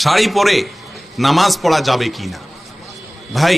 শাড়ি পরে নামাজ পড়া যাবে কি না? ভাই,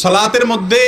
সালাতের মধ্যে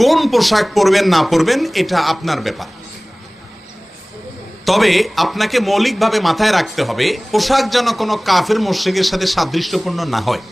কোন পোশাক পরবেন, না পরবেন, এটা আপনার ব্যাপার। তবে আপনাকে মৌলিকভাবে মাথায় রাখতে হবে, পোশাক যেন কোনো কাফের মোশেকের সাথে সাদৃশ্যপূর্ণ না হয়।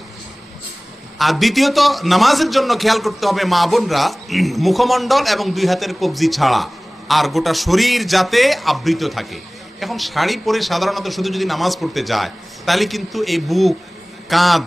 আর দ্বিতীয়ত, নামাজের জন্য খেয়াল করতে হবে, মা বোনরা মুখমণ্ডল এবং দুই হাতের কবজি ছাড়া, আর গোটা শরীর যাতে আবৃত থাকে। এখন শাড়ি পরে সাধারণত শুধু যদি নামাজ পড়তে যায়, তাহলে কিন্তু এই বুক, কাঁধ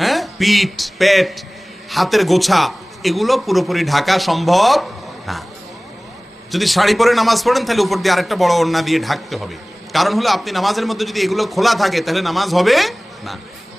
হ্যাঁ পিঠ, পেট, হাতের গোছা, এগুলো পুরোপুরি ঢাকা সম্ভব না। যদি শাড়ি পরে নামাজ পড়েন, তাহলে উপর দিয়ে আরেকটা বড় ওড়না দিয়ে ঢাকতে হবে। কারণ হলো, আপনি নামাজের মধ্যে যদি এগুলো খোলা থাকে, তাহলে নামাজ হবে না।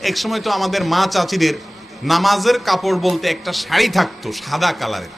এক সময় তো আমাদের মা চাচিদের নামাজের কাপড় বলতে একটা শাড়ি থাকতো, সাদা কালারের।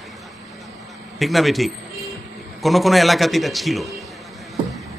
ঠিক না বে ঠিক? কোনো কোনো এলাকাতে এটা ছিল।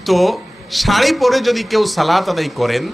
তো শাড়ি পরে যদি কেউ সালাত আদায় করেন,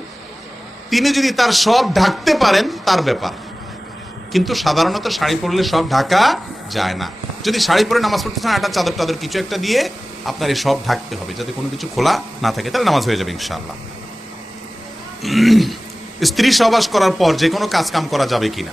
তিনি যদি তার সব ঢাকতে পারেন, তার ব্যাপার। কিন্তু সাধারণত শাড়ি পরলে সব ঢাকা যায় না। যদি শাড়ি পরে নামাজ পড়তে চান একটা চাদর, টাদর কিছু একটা দিয়ে আপনার এই সব ঢাকতে হবে, যাতে কোনো কিছু খোলা না থাকে, তাহলে নামাজ হয়ে যাবে ইনশাআল্লাহ। স্ত্রী সহবাস করার পর যে কোনো কাজ কাম করা যাবে কিনা?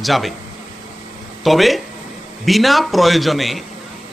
যাবে। তবে বিনা প্রয়োজনে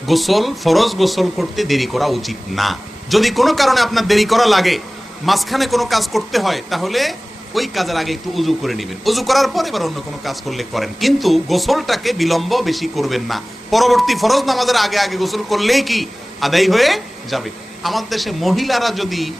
গোসল, ফরজ গোসল করতে দেরি করা উচিত না। যদি কোনো কারণে আপনার দেরি করা লাগে, মাঝখানে কোনো কাজ করতে হয়, তাহলে ওই কাজের আগে একটু উজু করে নেবেন। উজু করার পর এবার অন্য কোনো কাজ করলে করেন। কিন্তু গোসলটাকে বিলম্ব বেশি করবেন না। পরবর্তী ফরজ নামাজের আগে আগে গোসল করলেই কি? আদায় হয়ে যাবে। আমার দেশে মহিলারা যদি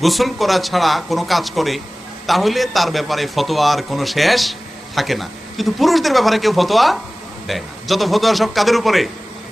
গোসল করা ছাড়া কোনো কাজ করে, তাহলে তার ব্যাপারে ফতোয়ার কোনো শেষ থাকে না। কিন্তু পুরুষদের ব্যাপারে কেউ ফতোয়া দেয় না। যত ফতোয়া সব কাদের উপরে?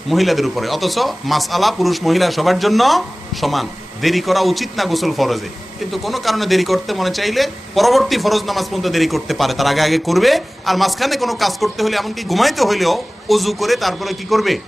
মহিলাদের উপরে। অথচ মাস আলা পুরুষ মহিলা সবার জন্য সমান। দেরি করা উচিত না গোসল ফরজে। কিন্তু কোনো কারণে দেরি করতে মনে চাইলে পরবর্তী ফরজ নামাজ পর্যন্ত দেরি করতে পারে। তার আগে আগে করবে। আর মাঝখানে কোনো কাজ করতে হলে, এমনকি ঘুমাইতে হইলেও অজু করে তারপরে কি করবে?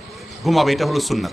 ঘুমাবে। এটা হলো সুন্নাত।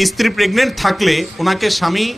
স্ত্রী প্রেগনেন্ট থাকলে ওনাকে স্বামী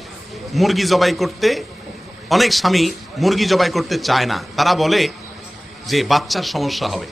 মুরগি জবাই করতে, অনেক স্বামী মুরগি জবাই করতে চায় না। তারা বলে যে, বাচ্চার সমস্যা হবে।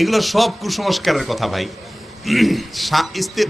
এগুলো সব কুসংস্কারের কথা ভাই। স্ত্রী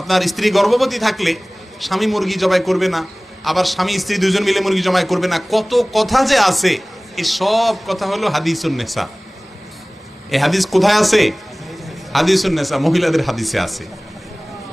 আপনার স্ত্রী গর্ভবতী থাকলে স্বামী মুরগি জবাই করবে না, আবার স্বামী, স্ত্রী দুজন মিলে মুরগি জবাই করবে না। কত কথা যে আছে এই সব কথা হলো হাদিসুন নেশা এই হাদিস কোথায় আছে? হাদিসুন নেশা মহিলাদের হাদিসে আছে।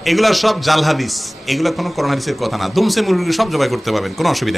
এগুলা সব জাল হাদিস। এগুলা কোনো করোনা হাদিসের কথা না। দুমসে মুরগি সব জবাই করতে পারবেন, কোনো অসুবিধা।